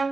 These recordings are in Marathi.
तर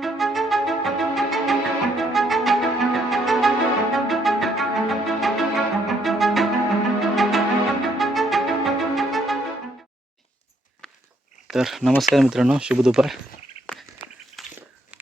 नमस्कार मित्रांनो शुभ दुपार.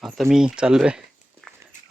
आता मी चाललो आहे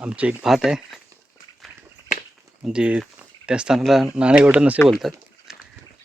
आमचे एक भात आहे. म्हणजे त्या स्थानाला नाणेगोटं नसे बोलतात.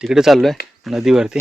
तिकडे चाललो आहे नदीवरती.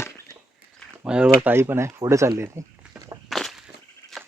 माझ्याबरोबर ताई पण आहे पुढे चालली आहे ती.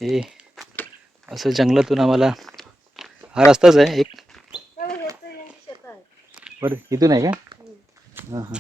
हे असं जंगलातून आम्हाला हा रस्ताच आहे एक. बरं इथून आहे का? हां हां.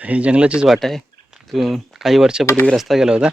हे जंगलाचीच वाट आहे. तो काही वर्षापूर्वी रस्ता गेला होता.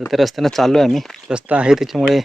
तर त्या रस्त्यानं चाललो आहे आम्ही. रस्ता आहे त्याच्यामुळे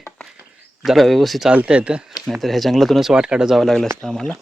जरा व्यवस्थित चालता येतं. नाहीतर ह्या जंगलातूनच वाट काढत जावं लागलं असतं आम्हाला.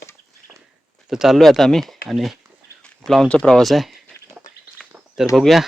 तर चाललो आहे आता आम्ही आणि खूप लांबचा प्रवास आहे. तर बघूया.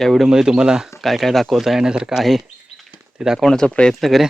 या व्हिडिओमध्ये तुम्हाला काय काय दाखवता येण्यासारखं आहे ते दाखवण्याचा प्रयत्न करेन.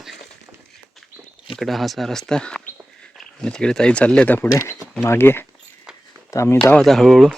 इकडं हा असा रस्ता आणि तिकडे ताई चालले आता पुढे मागे. तर आम्ही जाऊ आता हळूहळू.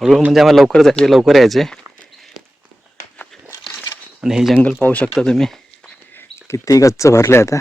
हळूहळू म्हणजे आम्हाला लवकर जायचे लवकर यायचे आणि हे जंगल पाहू शकता तुम्ही. किती गच्च भरले आता.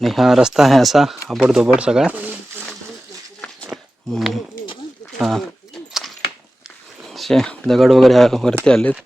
आणि हा रस्ता आहे असा आबडधोबड सगळा हम्म. हा असे दगड वगैरे वरती आलेत.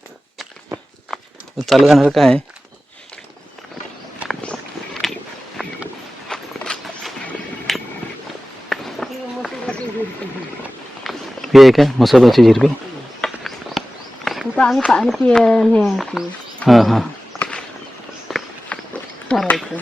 चालत जाणार काय? आहे? ही आहे मसोबाची झिरपी तिथं आम्ही पाणी पि हे हां हां. करायचं.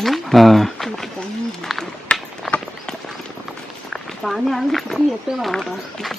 ना हां पाणी आमचं किती येतं बाबा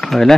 होय ना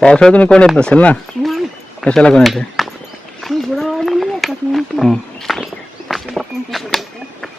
पावसाळ्यात तुम्ही कोण येत नसेल ना मग कशाला कोण येते ती गुडवाडी नाही येतात ना हम्म.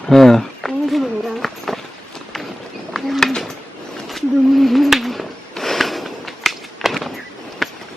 हां कोणी घेऊन जा डोंगरी घेऊन जा.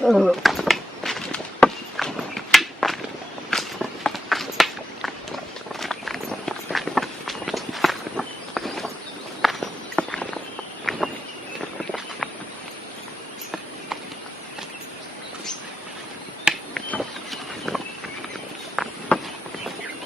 अं,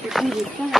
किती दिवसानं आलं ना इथे? हम्म? किती वर्षानं आलं? हम्म.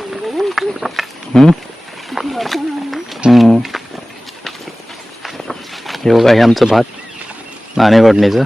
हे बघा हे आमचं भात नाणेगोडणीचं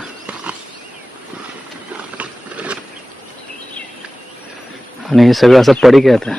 आणि हे सगळं असं पडीक आहे आता.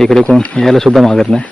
इकडे कोण यायला सुद्धा मागत नाही.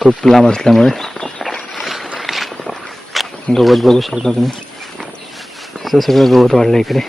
खूप लांब असल्यामुळे. गवत बघू शकता तुम्ही. असं सगळं गवत वाढलं इकडे.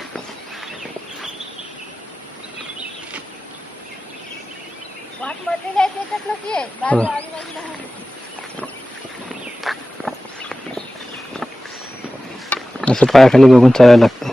हो. असं पायाखाली बघून चालायला लागतं.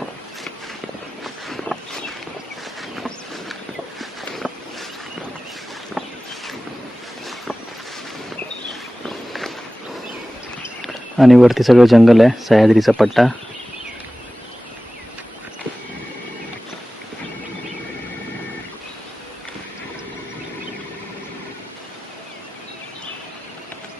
आणि वरती सगळं जंगल आहे सह्याद्रीचा पट्टा.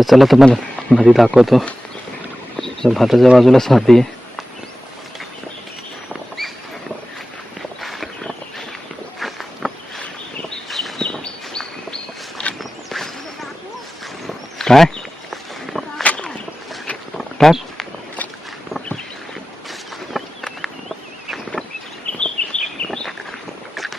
तर चला तुम्हाला नदी दाखवतो. भाताच्या बाजूलाच साधी. आहे काय? टाक.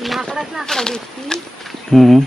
लाकडात लाकडा दिसती हम्म.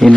हे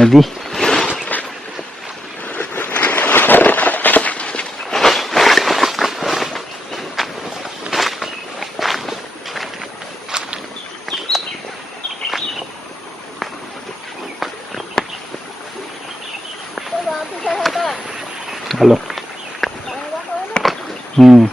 हम्म.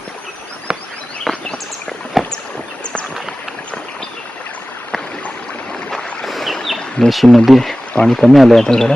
ही अशी नदी आहे. पाणी कमी आलंय आता जरा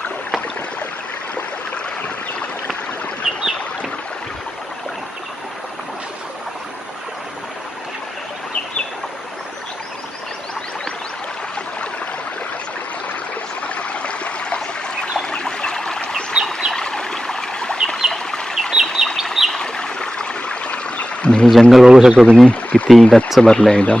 आणि हे जंगल बघू शकता तुम्ही किती गच्च एकदम.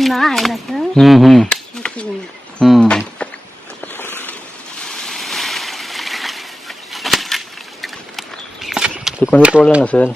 ना आहे ना तर हम्म हम्म. हम्म. ते कोणी तोडलं नसेल?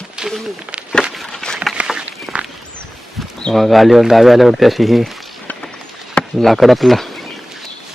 गाली गावी आल्यावरती अशी ही लाकड आपला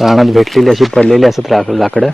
रानात भेटलेली अशी पडलेली असत लाक लाकडं.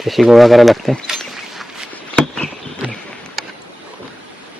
तशी गोळा करायला लागते.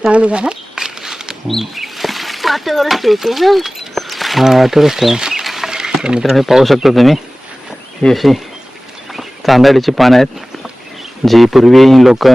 चांगली येते ना? हा वाटतच ठेवा तर मित्रांनो हे पाहू शकता तुम्ही ही अशी तांदळाची पानं आहेत जी पूर्वी लोक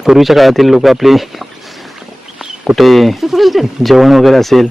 पूर्वीच्या काळातील लोक आपली कुठे जेवण वगैरे असेल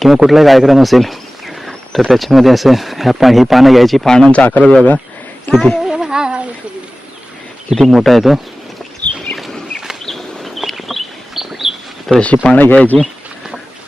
किंवा कुठलाही कार्यक्रम असेल तर त्याच्यामध्ये असं ह्या पा ही पानं घ्यायची. पानांचा आकार बघा. किती किती मोठा आहे तो. तर अशी पानं घ्यायची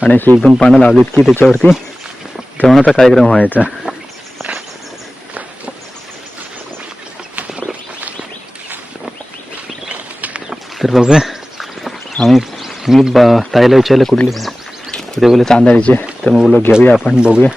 आणि अशी एकदम पानं लावलीत की त्याच्यावरती जेवणाचा कार्यक्रम व्हायचा. तर बघूया. आम्ही मी ब- ताईला विचारलं कुठली ते बोलले चांदाळीचे तर मग बोललो घेऊया आपण बघूया.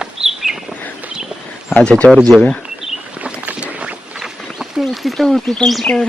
आज ह्याच्यावर तिथं होती पण तिथं हे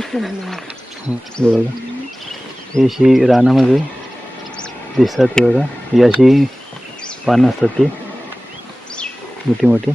ही अशी रानामध्ये दिसतात ती बघा. ही अशी पानं असतात ती. मोठी मोठी.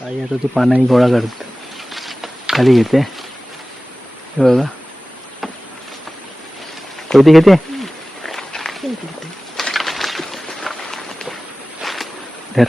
आई आता ती पानं गोळा करत. खाली घेते. हे बघा कोणती घेते धर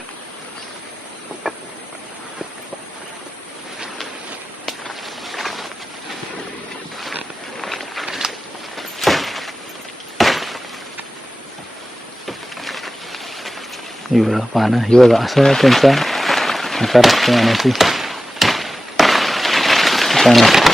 ही बघा पानं ही बघा असं त्यांचा आकार असतो आणि अशी पानं असतात.